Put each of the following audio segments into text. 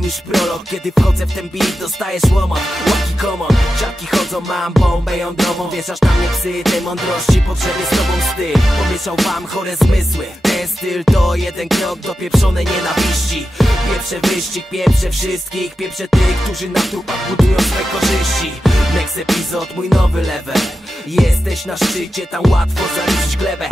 Już prolog, kiedy wchodzę w ten beat Dostajesz łomot, łaki komon Dziadki chodzą, mam bombę jądrową Wieszasz na mnie psy, tej mądrości Potrzebie z tobą styl Pomieszał wam chore zmysły Ten styl to jeden krok do pieprzonej nienawiści. Pieprze wyścig, pieprze wszystkich Pieprze tych, którzy na trupach budują swe korzyści. Next epizod, mój nowy level. Jesteś na szczycie, tam łatwo zaliczyć glebę.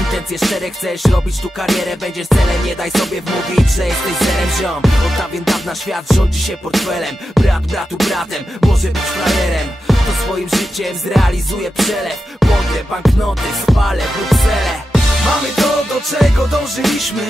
Intencje szczere, chcesz robić tu karierę Będziesz celem, nie daj sobie wmówić, że jesteś zerem ziom. Od dawien dawna świat rządzi się portfelem Brat bratu bratem, może być frajerem. To swoim życiem zrealizuje przelew Podrę banknoty, spalę Brukselę Mamy to, do czego dążyliśmy.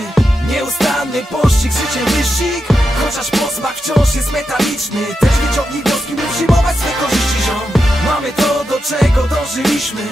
Nieustanny pościg, życiem wyścig. Chociaż posmak wciąż jest metaliczny Też wyciągnij wnioski, by przyjmować swe korzyści ziom. Mamy to, do czego dążyliśmy.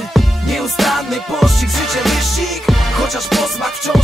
Nieustanny pościg,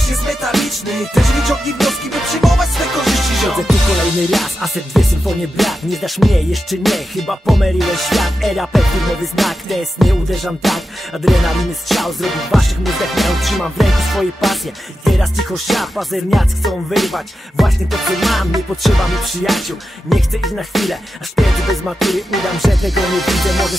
wciąż jest metaliczny. Też wyciągnij wnioski, by przyjmować swe korzyści Chodzę tu kolejny raz, a set dwie symfonie brak. Nie znasz mnie, jeszcze nie, chyba pomyliłeś świat. RAP, firmowy znak, test, nie uderzam tak. Adrenaliny strzał, zrobił w waszych mózgach. Miał Trzymam w ręku swoje pasje. Teraz cicho szap, pazerniacy chcą wyrwać Właśnie to co mam, nie potrzeba mi przyjaciół. Nie chcę ich na chwilę, aż wtedy bez matury udam, że tego nie widzę. Może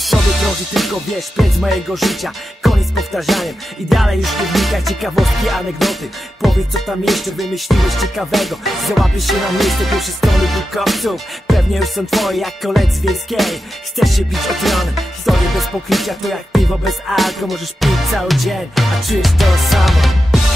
sobie krąży tylko wiesz, pędz mojego życia Koniec z powtarzaniem i dalej już nie wnikaj Ciekawostki, anegdoty, powiedz co tam jeszcze wymyśliłeś ciekawego. Załapiesz się na miejsce pierwszej strony bukowców Pewnie już są twoje jak koledzy wiejskiej. Chcesz się bić o tron, historie bez pokrycia To jak piwo bez alko, możesz pić cały dzień A czujesz to samo.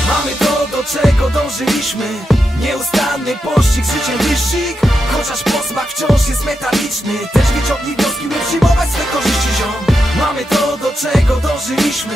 Mamy to, do czego dążyliśmy. Nieustanny pościg, życiem wyścig Chociaż posmak wciąż jest metaliczny. Też wyciągnij wnioski, by przyjmować swe korzyści ziom Mamy to, do czego dążyliśmy.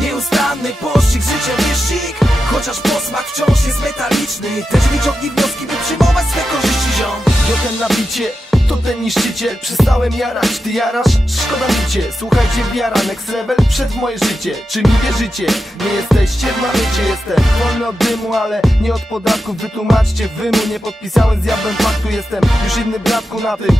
Nieustanny pościg, życiem wyścig. Chociaż posmak wciąż jest metaliczny. Też wyciągnij wnioski, by przyjmować swe korzyści ziom. Jotem na bicie, to ten niszczyciel. Przestałem jarać, ty jarasz? Szkoda mi Słuchajcie wiara, next level przed moje życie. Czy mi wierzycie? Nie jesteście? W mamycie jestem. Wolny od dymu, ale nie od podatków. Wytłumaczcie wymu, nie podpisałem z diabłem faktu Jestem. Już inny bratku na tym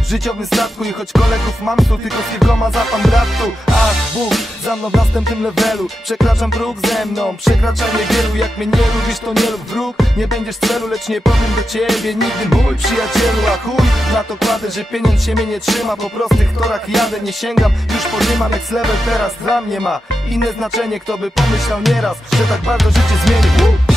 życiowym statku. I choć kolegów mam tu, tylko z kilkoma za pan bratu Ach, Bóg, za mną w następnym levelu. Przekraczam próg ze mną, przekracza niewielu Jak mnie nie lubisz, to nie lub wróg. Nie będziesz celu, lecz nie powiem do ciebie Nigdy. Mój przyjacielu, a chuj Na to kładę, że pieniądz się mnie nie trzyma. Po prostych torach jadę, nie sięgam Już podjęma next level, teraz dla mnie ma Inne znaczenie, kto by pomyślał nieraz Że tak bardzo życie zmieni. Woo!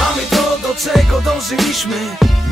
Mamy to, do czego dążyliśmy.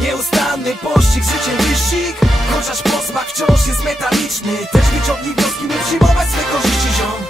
Nieustanny pościg, życiem wyścig. Chociaż posmak wciąż jest metaliczny. Też wyciągnij wnioski, by przyjmować swe korzyści ziom.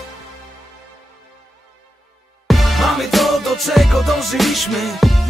Mamy to, do czego dążyliśmy.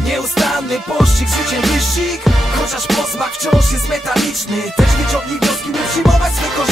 Nieustanny pościg, życiem wyścig. Chociaż posmak wciąż jest metaliczny. Też wyciągnij wnioski, by przyjmować swe korzyści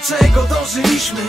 do czego dążyliśmy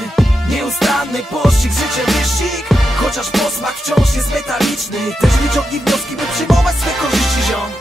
Nieustanny pościg, życiem wyścig. Chociaż posmak wciąż jest metaliczny. Też wyciągnij wnioski, by przyjmować swe korzyści ziom